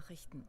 Nachrichten.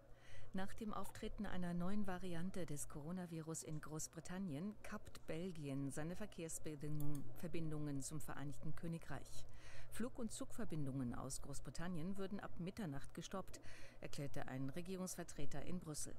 Nach dem Auftreten einer neuen Variante des Coronavirus in Großbritannien kappt Belgien seine Verkehrsverbindungen zum Vereinigten Königreich. Flug- und Zugverbindungen aus Großbritannien würden ab Mitternacht gestoppt, erklärte ein Regierungsvertreter in Brüssel.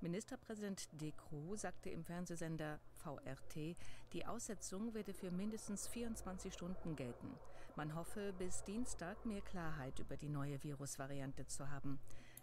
Ministerpräsident De Croo sagte im Fernsehsender VRT, die Aussetzung werde für mindestens 24 Stunden gelten. Man hoffe, bis Dienstag mehr Klarheit über die neue Virusvariante zu haben.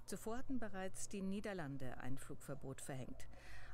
Zuvor hatten bereits die Niederlande ein Flugverbot verhängt.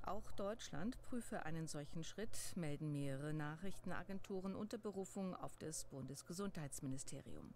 Auch Deutschland prüfe einen solchen Schritt, melden mehrere Nachrichtenagenturen unter Berufung auf das Bundesgesundheitsministerium.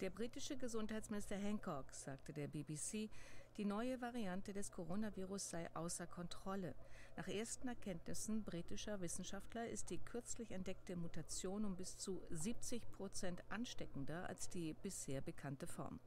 Der britische Gesundheitsminister Hancock sagte der BBC, die neue Variante des Coronavirus sei außer Kontrolle. Nach ersten Erkenntnissen britischer Wissenschaftler ist die kürzlich entdeckte Mutation um bis zu 70 Prozent ansteckender als die bisher bekannte Form.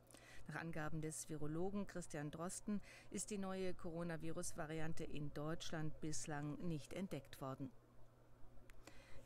Nach Angaben des Virologen Christian Drosten ist die neue Coronavirus-Variante in Deutschland bislang nicht entdeckt worden.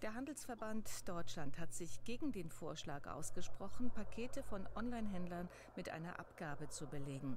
Der Handelsverband Deutschland hat sich gegen den Vorschlag ausgesprochen, Pakete von Online-Händlern mit einer Abgabe zu belegen.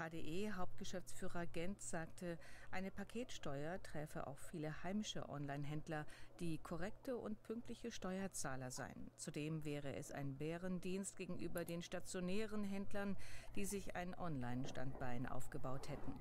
HDE-Hauptgeschäftsführer Gent sagte, eine Paketsteuer träfe auch viele heimische Online-Händler, die korrekte und pünktliche Steuerzahler seien. Zudem wäre es ein Bärendienst gegenüber den stationären Händlern, die sich ein Online-Standbein aufgebaut hätten.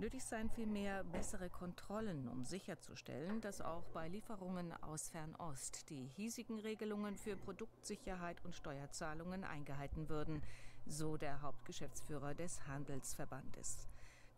Nötig seien vielmehr bessere Kontrollen, um sicherzustellen, dass auch bei Lieferungen aus Fernost die hiesigen Regelungen für Produktsicherheit und Steuerzahlungen eingehalten würden, so der Hauptgeschäftsführer des Handelsverbandes.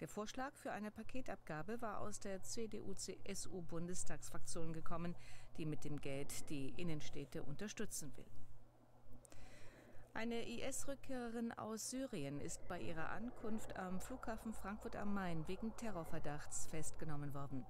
Der Vorschlag für eine Paketabgabe war aus der CDU-CSU-Bundestagsfraktion gekommen, die mit dem Geld die Innenstädte unterstützen will. Eine IS-Rückkehrerin aus Syrien ist bei ihrer Ankunft am Flughafen Frankfurt am Main wegen Terrorverdachts festgenommen worden.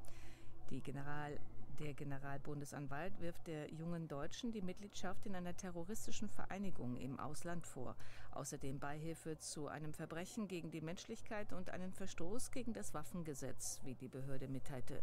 Die General der Generalbundesanwalt wirft der jungen Deutschen die Mitgliedschaft in einer terroristischen Vereinigung im Ausland vor. Außerdem Beihilfe zu einem Verbrechen gegen die Menschlichkeit und einen Verstoß gegen das Waffengesetz, wie die Behörde mitteilte.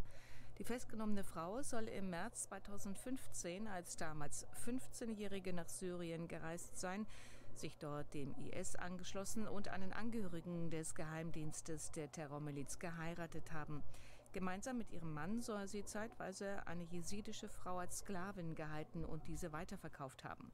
Die festgenommene Frau soll im März 2015 als damals 15-Jährige nach Syrien gereist sein, sich dort dem IS angeschlossen und einen Angehörigen des Geheimdienstes der Terrormiliz geheiratet haben. Gemeinsam mit ihrem Mann soll sie zeitweise eine jesidische Frau als Sklavin gehalten und diese weiterverkauft haben.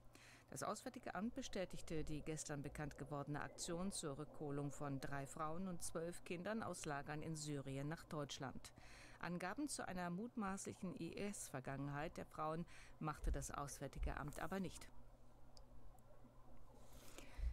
Das Auswärtige Amt bestätigte die gestern bekannt gewordene Aktion zur Rückholung von drei Frauen und zwölf Kindern aus Lagern in Syrien nach Deutschland. Angaben zu einer mutmaßlichen IS-Vergangenheit der Frauen machte das Auswärtige Amt aber nicht.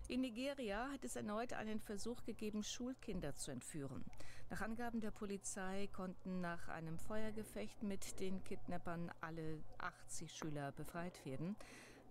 In Nigeria hat es erneut einen Versuch gegeben, Schulkinder zu entführen. Nach Angaben der Polizei konnten nach einem Feuergefecht mit den Kidnappern alle 80 Schüler befreit werden.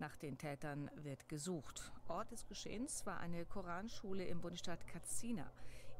Nach den Tätern wird gesucht. Ort des Geschehens war eine Koranschule im Bundesstaat Katsina.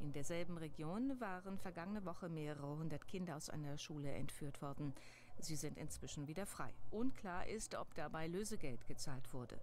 In derselben Region waren vergangene Woche mehrere hundert Kinder aus einer Schule entführt worden. Sie sind inzwischen wieder frei. Unklar ist, ob dabei Lösegeld gezahlt wurde.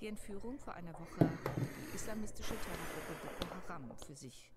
Die Entführung vor einer Woche hatte die islamistische Terrorgruppe Boko Haram für sich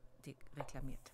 reklamiert.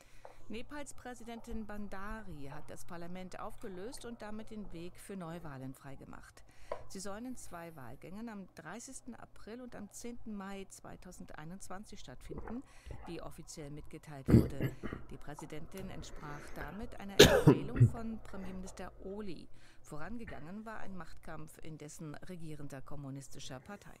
Nepals Präsidentin Bandari hat das Parlament aufgelöst und damit den Weg für Neuwahlen freigemacht. Sie sollen in zwei Wahlgängen am 30. April und am 10. Mai 2021 stattfinden, wie offiziell mitgeteilt wurde. Die Präsidentin entsprach damit einer Empfehlung von Premierminister Oli. Vorangegangen war ein Machtkampf in dessen regierender kommunistischer Partei.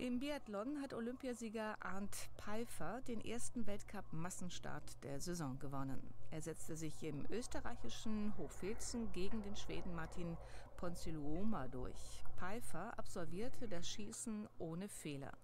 Im Biathlon hat Olympiasieger Arndt Pfeiffer den ersten Weltcup-Massenstart der Saison gewonnen. Er setzte sich im österreichischen Hochfilzen gegen den Schweden Martin Ponsiluoma durch. Pfeiffer absolvierte das Schießen ohne Fehler.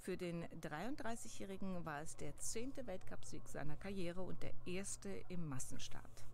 Für den 33-Jährigen war es der zehnte Weltcupsieg seiner Karriere und der erste im Massenstart.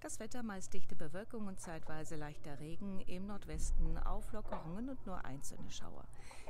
Das Wetter meist dichte Bewölkung und zeitweise leichter Regen, im Nordwesten Auflockerungen und nur einzelne Schauer.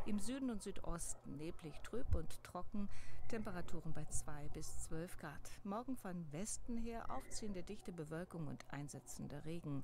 Im Süden und Südosten neblig, trüb und trocken, Temperaturen bei 2 bis 12 Grad. Morgen von Westen her aufziehende dichte Bewölkung und einsetzender Regen.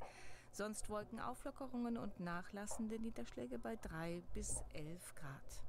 Sonst Wolken, Auflockerungen und nachlassende Niederschläge bei 3 bis 11 Grad.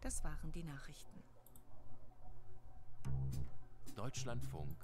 Das waren die Nachrichten. Deutschlandfunk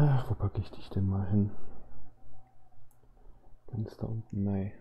Ach, wo packe ich dich denn mal hin? Ganz da unten, nein.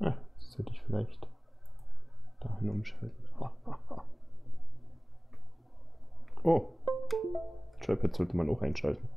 Ah, das hätte ich vielleicht dahin umschalten. oh, Joypad sollte man auch einschalten.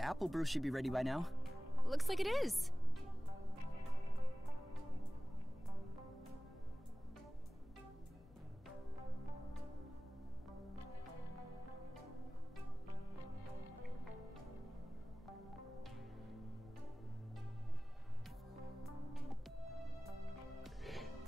Apple brew should be ready by now. Looks like it is.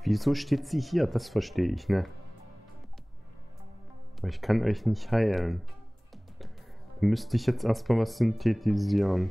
Wieso steht sie hier? Das verstehe ich, ne? Aber ich kann euch nicht heilen. Müsste ich jetzt erstmal was synthetisieren.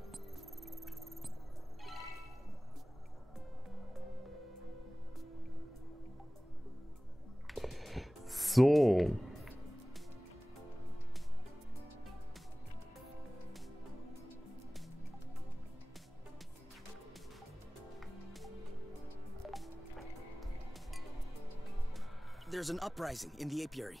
There's an uprising in the apiary.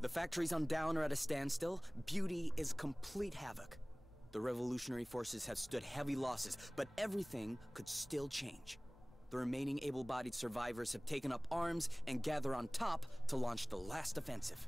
The factories on down are at a standstill. Beauty is complete havoc. The revolutionary forces have stood heavy losses, but everything could still change. The remaining able-bodied survivors have taken up arms and gather on top to launch the last offensive.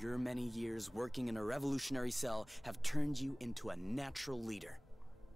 Your many years working in a revolutionary cell have turned you into a natural leader.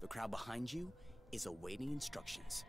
The crowd behind you is awaiting instructions.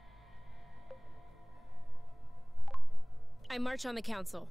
I march on the council.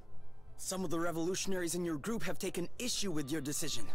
Some of the revolutionaries in your group have taken issue with your decision.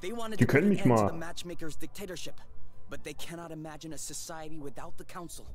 They wanted to put können an mich end to mal. the matchmaker's dictatorship, but they cannot imagine a society without the council.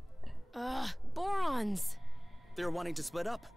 Ugh, borons! They're wanting to split up.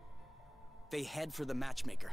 They head for the matchmaker.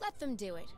Let them do it.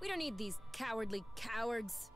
We don't need these cowardly cowards.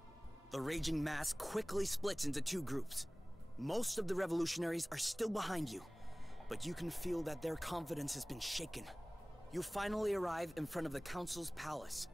The raging mass quickly splits into two groups. Most of the revolutionaries are still behind you, but you can feel that their confidence has been shaken. You finally arrive in front of the council's palace.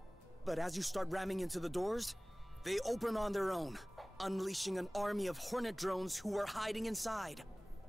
But as you start ramming into the doors, they open on their own, unleashing an army of Hornet drones who are hiding inside.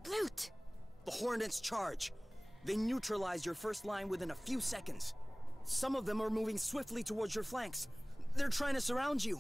Loot! The Hornets charge. They neutralize your first line within a few seconds. Some of them are moving swiftly towards your flanks. They're trying to surround you.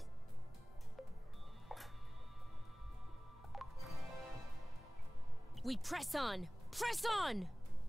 We press on! Press on!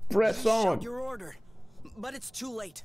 Press on! Shout your order. But it's too late.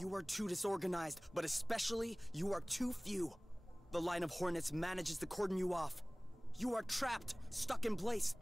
You are too disorganized, but especially, you are too few. The line of Hornets manages to cordon you off. You are trapped, stuck in place.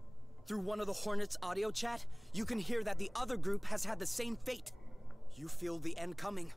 Through one of the Hornets' audio chat, you can hear that the other group has had the same fate. You feel the end coming.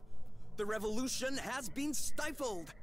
The revolution has been stifled.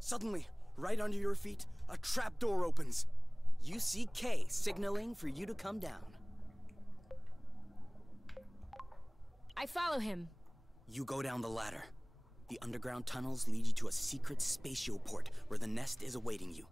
Suddenly, right under your feet, a trap door opens. You see K signaling for you to come down. I follow him. You go down the ladder. The underground tunnels lead you to a secret spatial port where the nest is awaiting you,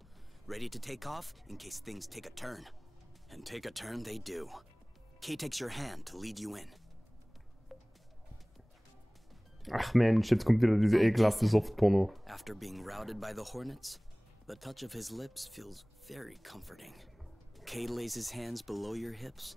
ready to take off in case things take a turn. And take a turn they do. Kay takes your hand to lead you in. Ach Mensch, jetzt kommt wieder diese ekelhafte Softporno. After being routed by the Hornets, the touch of his lips feels very comforting. Kay lays his hands below your hips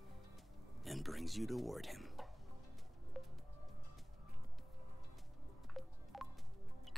and brings you toward him.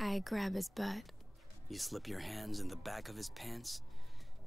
I grab his butt. You slip your hands in the back of his pants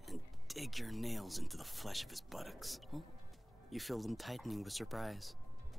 and dig your nails into the flesh of his buttocks. You feel them tightening with surprise.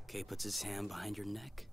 Kay puts his hand behind your neck,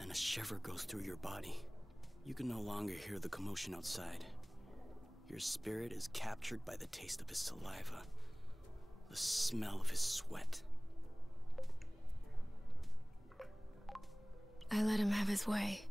and a shiver goes through your body. You can no longer hear the commotion outside. Your spirit is captured by the taste of his saliva, the smell of his sweat. I let him have his way.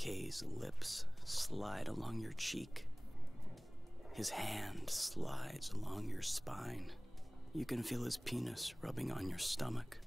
Kay's lips slide along your cheek. His hand slides along your spine. You can feel his penis rubbing on your stomach.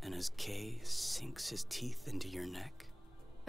And as Kay sinks his teeth into your neck,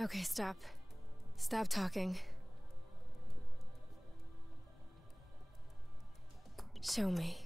Okay, stop. Stop talking. Show me.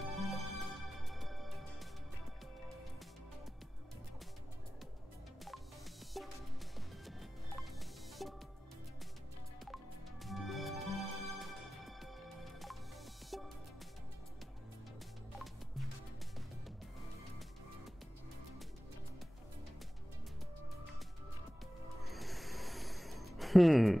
Hm.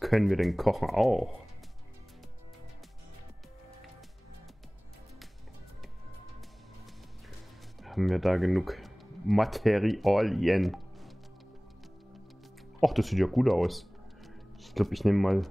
Können wir den kochen auch? Haben wir da genug Materialien? Ach, das sieht ja gut aus. Ich glaube, ich nehme mal...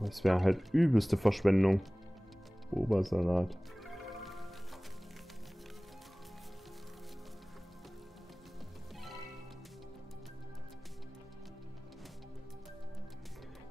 Das wäre halt übelste Verschwendung. Obersalat.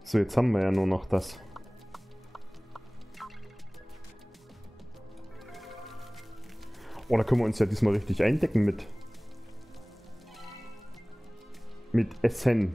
So, jetzt haben wir ja nur noch das. Oh, da können wir uns ja diesmal richtig eindecken mit. Mit Essen.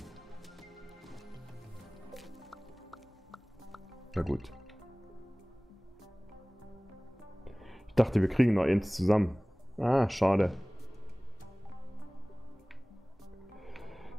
Na gut. Ich dachte, wir kriegen noch eins zusammen. Ah, schade.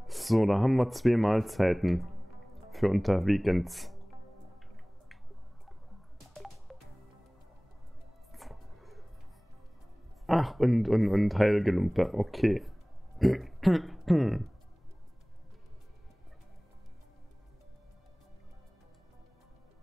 So, da haben wir zwei Mahlzeiten für unterwegs. Ach, und, und, und Heilgelumpe, okay.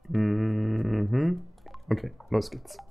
mhm. Okay, los geht's.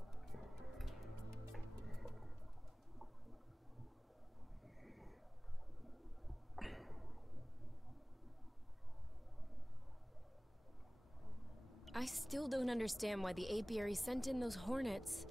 Understand why the apiary sent in those hornets.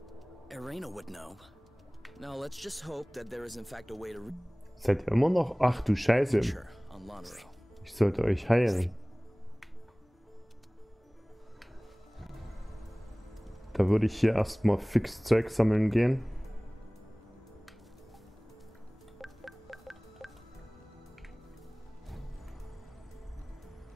Arena would know. Now let's just hope that there is in fact a way to Seid ihr immer noch? Ach du Scheiße. Ich sollte euch heilen. Da würde ich hier erstmal fix Zeug sammeln gehen.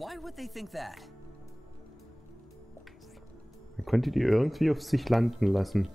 Why would they think that? Man könnte die irgendwie auf sich landen lassen.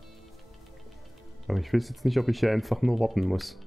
Aber ich weiß jetzt nicht, ob ich hier einfach nur warten muss.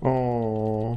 Oh.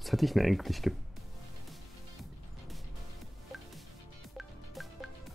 Was hatte ich denn eigentlich ge...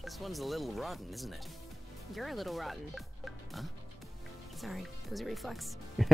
This one's a little rotten, isn't it? You're a little rotten. Sorry, it was a reflex.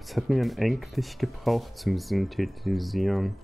Was hatten wir denn eigentlich gebraucht zum Synthetisieren?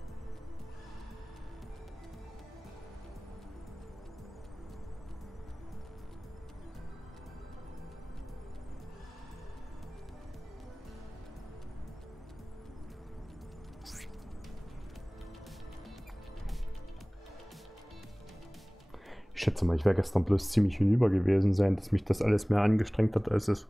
Schätze mal, ich wäre gestern bloß ziemlich hinüber gewesen sein, dass mich das alles mehr angestrengt hat, als es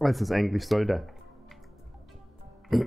als es eigentlich sollte.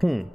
Hm.